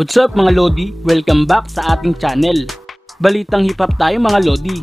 What's up mga Lodi? Welcome back sa ating channel. Balitang hip hop tayo mga Lodi.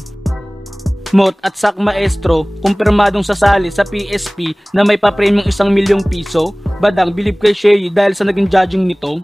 Mot at Sak Maestro, kumpirmadong sasali sa PSP na may papremyong isang milyong piso, badang bilib kay Shea dahil sa naging judging nito.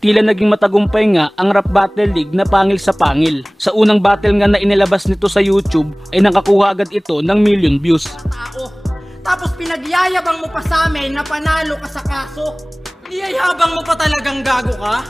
Tila naging matagumpay nga ang rap battle league na pangil sa pangil. Sa unang battle nga na inilabas nito sa YouTube ay nakakuha agad ito ng million views. tao. Tapos pinagyayabang mo pa sa amin na panalo ka sa kaso. Niyayabang mo pa talagang gago ka?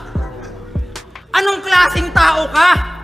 Anong klaseng tao ka?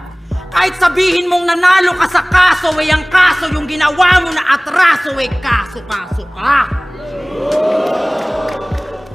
Kahit sabihin mong nanalo ka sa kaso, eh ang kaso yung ginawa mo na atraso, eh kaso-kaso ka.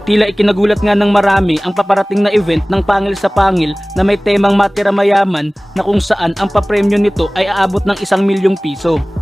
Tila ikinagulat nga ng marami ang paparating na event ng Pangil sa Pangil na may temang matira mayaman na kung saan ang papremyo nito ay aabot ng isang milyong piso.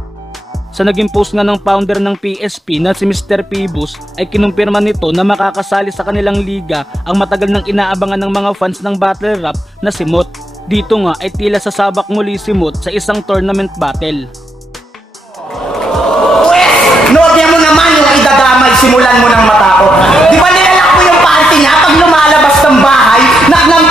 Sa naging post nga ng founder ng PSP na si Mr. Pibus ay kinumpirma nito na makakasali sa kanilang liga ang matagal nang inaabangan ng mga fans ng battle rap na si Mot. Dito nga ay tila sasabak muli si Mot sa isang tournament battle.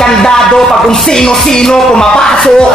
Ikandado pag kung sino-sino pumapasok.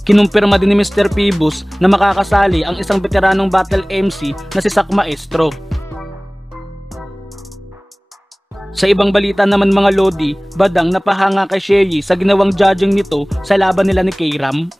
Kinumpirma din ni Mr. Pibus na makakasali ang isang veteranong battle MC na si Sak Maestro. Sa ibang balita naman mga Lodi, Badang napahanga kay Sherry sa ginawang judging nito sa laban nila ni Kram.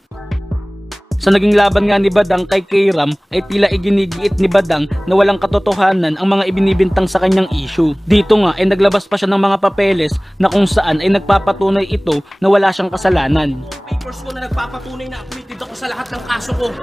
Sa naging laban nga ni Badang kay Kram ay tila iginigiit ni Badang na walang katotohanan ang mga ibinibintang sa kanyang issue. Dito nga ay naglabas pa siya ng mga papeles na kung saan ay nagpapatunay ito na wala siyang kasalanan. papers ko na nagpapatunay na acquitted ako sa lahat ng kaso ko.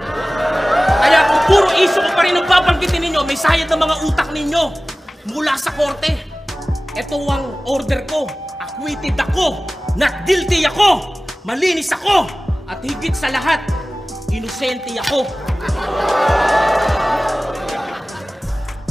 Kaya kung puro issue ko pa rin ang babanggitin ninyo, may sayad ng mga utak ninyo mula sa korte. Ito ang order ko. Acquitted ako. Not guilty ako. Malinis ako. At higit sa lahat, inosente ako.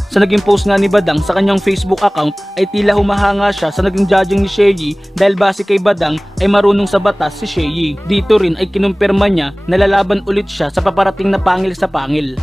Sa naging post nga ni Badang sa kanyang Facebook account ay tila humahanga siya sa naging judging ni Sheyi dahil base kay Badang ay marunong sa batas si Sheyi. Dito rin ay kinumpirma niya na lalaban ulit siya sa paparating na pangil sa pangil.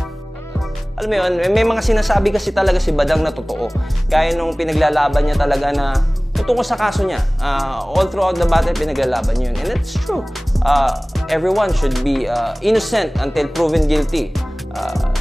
Alam mo yun, may mga sinasabi kasi talaga si Badang na totoo. Gaya nung pinaglalaban niya talaga na totoo sa kaso niya. Ah, all throughout the battle, pinaglalaban yun. And it's true. Ah, everyone should be ah, innocent until proven guilty.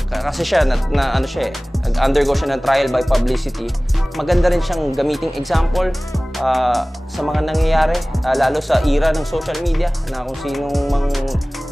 K- kasi siya, na, na ano siya eh, nag-undergo siya ng trial by publicity. Maganda rin siyang gamiting example ah, sa mga nangyayari, ah, lalo sa era ng social media, na kung sinong mang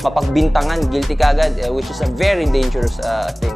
mapagbintangan, guilty kagad, eh, which is a very dangerous ah, thing.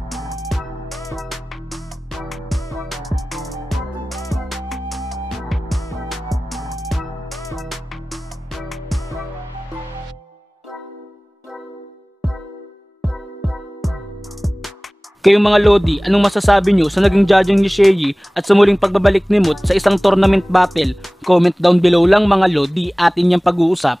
Kayong mga Lodi, anong masasabi nyo sa naging judging ni Sheyi at sa muling pagbabalik ni Mut sa isang tournament battle? Comment down below lang mga Lodi, atin niyang pag-uusapan.